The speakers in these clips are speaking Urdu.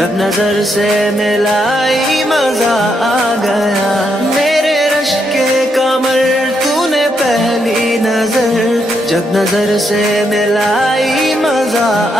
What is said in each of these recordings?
جب نظر سے ملائی مزہ آ گیا۔ میرے رش کے کمر تو نے پہلی نظر۔ جب نظر سے ملائی مزہ آ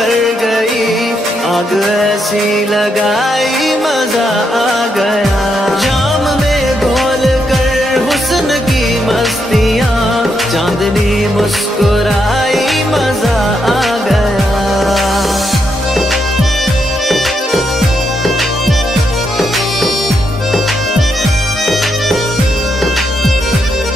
کر گئی، آگ ایسی لگائی، مزہ آ گیا۔ جام میں گھول کر حسن کی مستیاں، چاندنی مسکرائی، مزہ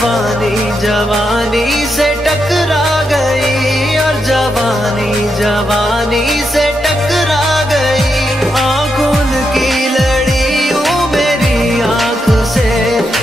جوانی جوانی سے ٹکرا گئی، اور جوانی جوانی سے ٹکرا گئی۔ آنکھوں کی لڑیوں میری آنکھ سے،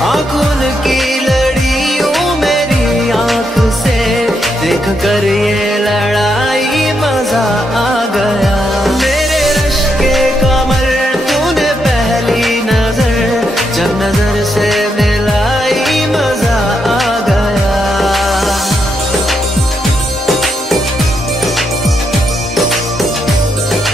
آنکھوں کی لڑیوں میری آنکھ سے۔ دیکھ کر یہ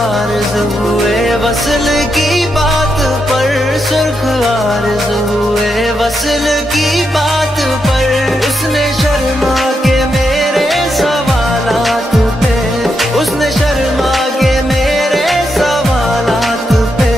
عارض ہوئے وصل کی بات پر، سرخ عارض ہوئے وصل کی بات پر۔ اس نے شرما کے میرے سوالات پہ، اس نے شرما کے میرے سوالات پہ۔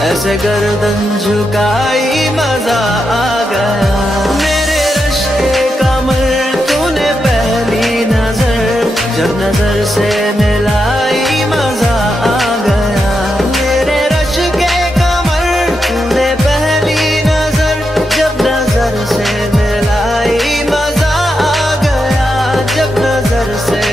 ایسے گردن جھکائی مزہ آ گیا۔ میرے رشتے کمر، تو نے پہلی نظر جب نظر سے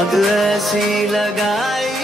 آگ ایسی لگائی